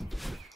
it.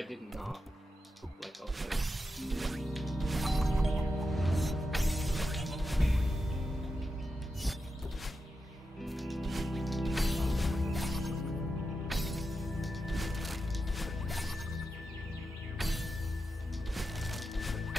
I did not. Like, okay.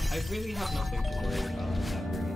I really have nothing to worry about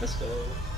Let's go.